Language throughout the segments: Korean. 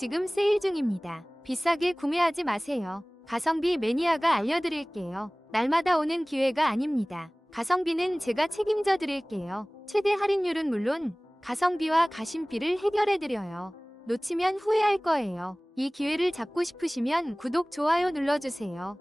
지금 세일 중입니다. 비싸게 구매하지 마세요. 가성비 매니아가 알려드릴게요. 날마다 오는 기회가 아닙니다. 가성비는 제가 책임져 드릴게요. 최대 할인율은 물론 가성비와 가심비를 해결해 드려요. 놓치면 후회할 거예요. 이 기회를 잡고 싶으시면 구독, 좋아요 눌러주세요.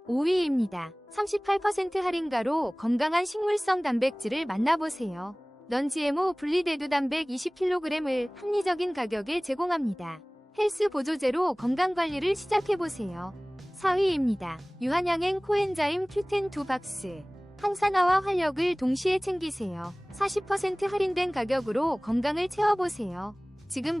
5위입니다. 38% 할인가로 건강한 식물성 단백질을 만나보세요. 넌 GMO 분리대두 단백 20kg을 합리적인 가격에 제공합니다. 헬스 보조제로 건강관리를 시작해보세요. 4위입니다. 유한양행 코엔자임 큐텐 2박스. 항산화와 활력을 동시에 챙기세요. 40% 할인된 가격으로 건강을 채워보세요. 지금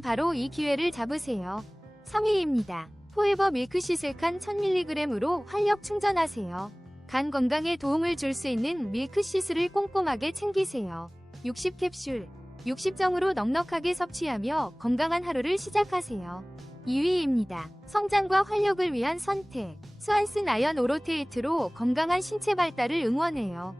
바로 이 기회를 잡으세요. 3위입니다. 포에버 밀크시슬 칸 1000mg으로 활력 충전하세요. 간 건강에 도움을 줄 수 있는 밀크시슬을 꼼꼼하게 챙기세요. 60캡슐, 60정으로 넉넉하게 섭취하며 건강한 하루를 시작하세요. 2위입니다. 성장과 활력을 위한 선택. 스완슨 아연 오로테이트로 건강한 신체 발달을 응원해요.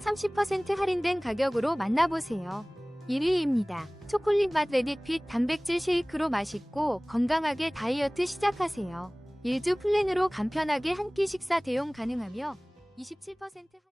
30% 할인된 가격으로 만나보세요. 1위입니다. 초콜릿 맛 레디핏 단백질 쉐이크로 맛있고 건강하게 다이어트 시작하세요. 일주 플랜으로 간편하게 한 끼 식사 대용 가능하며 27% 할-